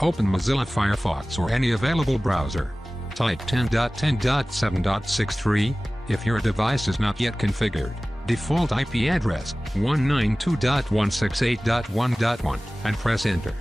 Open Mozilla Firefox or any available browser. Type 10.10.7.63 if your device is not yet configured. Default IP address 192.168.1.1 and press enter.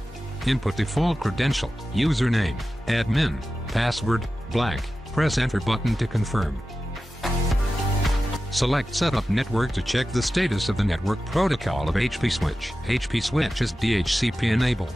Input default credential, username, admin, password, blank. Press enter button to confirm. Select Setup Network to check the status of the network protocol of HP Switch. HP Switch is DHCP enabled.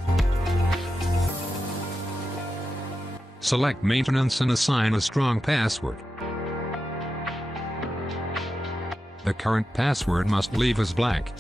Select Maintenance and assign a strong password. The current password must leave as blank.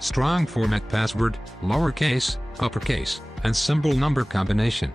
Strong format password, lowercase, uppercase, and symbol number combination.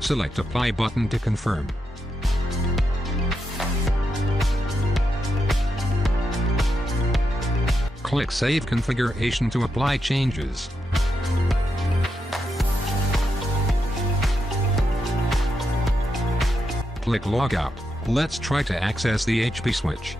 Select Apply button to confirm. Click Save Configuration to apply changes. Click Logout. Let's try to access the HP switch.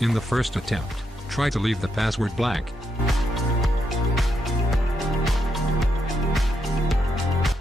In the first attempt, try to leave the password blank.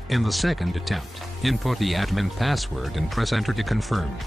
In the second attempt, input the admin password and press enter to confirm.